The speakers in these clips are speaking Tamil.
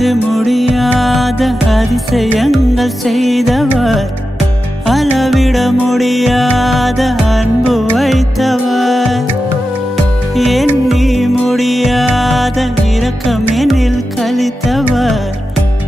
அளந்து முடியாத அதிசயங்கள் செய்தவர். அளவிட முடியாத அன்பு வைத்தவர். எண்ணி முடியாத இரக்கம் எனில் கழித்தவர்.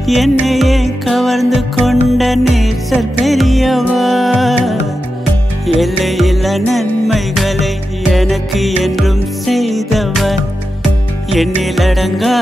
என்னையே கவர்ந்து கொண்ட நேசர் பெரியவர். எல்லையில்ல நன்மைகளை எனக்கு என்றும் செய்தவர். என்னில் அடங்கா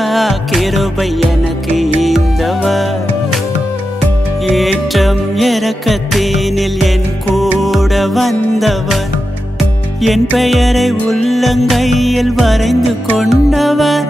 கிருபை எனக்கு ஏற்றம் இறக்கத்தேனில் என் கூட வந்தவர். என் பெயரை உள்ளங்கையில் வரைந்து கொண்டவர்.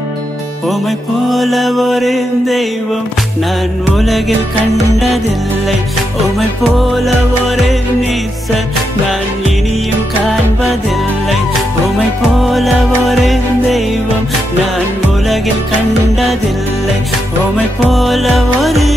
உமை போல ஒரு தெய்வம் நான் உலகில் கண்டதில்லை. உமை போல ஒரு நீசர் நான் இனியும் காண்பதில்லை. உமை போல ஒரு தெய்வம் நான் உலகில் கண்டதில்லை. உமை போல ஒரு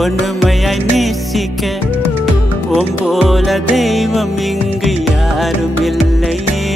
ஒண்ணுமையாய் நேசிக்க ஒம்போல தெய்வம் இங்கு யாரும் இல்லையே.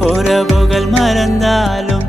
உறவுகள் மறந்தாலும்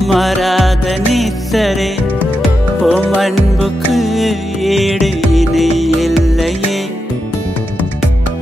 மாறாத நேசரே உம் அன்புக்கு ஈடு இணை இல்லையே.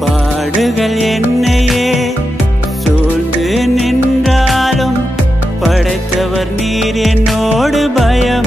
பாடுகள் என்னையே சூழ்ந்து நின்றாலும் படைத்தவர் நீர் என்னோடு பயம்.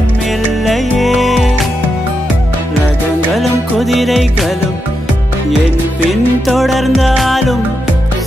குதிரைகளும் என் பின் தொடர்ந்தாலும்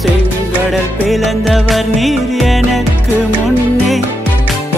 செங்கடல் பிளந்தவர் நீர் எனக்கு முன்னே.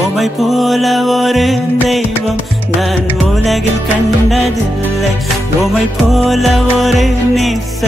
உமை போல ஒரு தெய்வம் நான் உலகில் கண்டதில்லை. உமை போல ஒரு நேச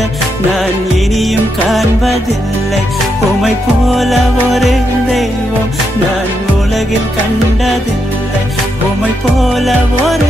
நான் இனியும் காண்பதில்லை. உமை போல ஒரு தெய்வம் நான் உலகில் கண்டதில்லை. உமை போல ஒரு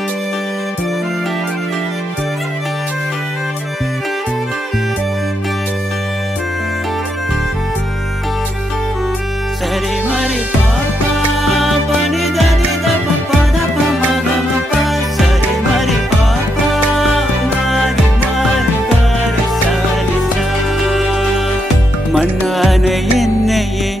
மகனை என்னையே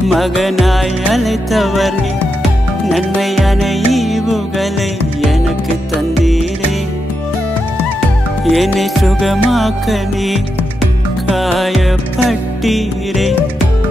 மகனாய் அழைத்தவர் நீ. நன்மையான ஈவுகளை எனக்கு தந்தீரே. என்னை சுகமாக்க நீ காயப்பட்டீரே.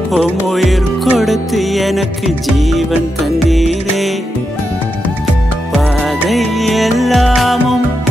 உம் உயிர் கொடுத்து எனக்கு ஜீவன் தந்தீரே. பாதை எல்லாமும்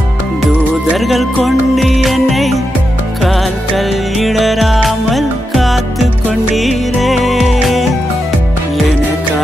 தூதர்கள் கொண்டு என்னை கால்கள் இடரா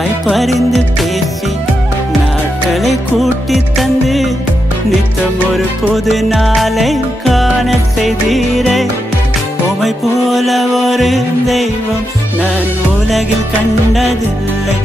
வாய் பறிந்து பேசி நாட்களை கூட்டி தந்து நித்தம் ஒரு புது நாளை காண செய்தீரே. உமை போல ஒரு தெய்வம் நான் உலகில் கண்டதில்லை.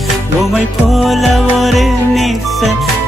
உமை போல ஒரு நேச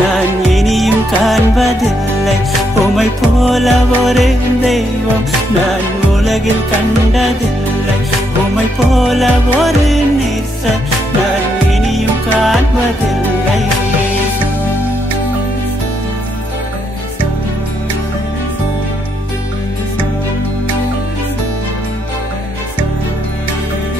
நான் இனியும் காண்பதில்லை. உமை போல ஒரு தெய்வம் நான் உலகில் கண்டதில்லை. உமை போல ஒரு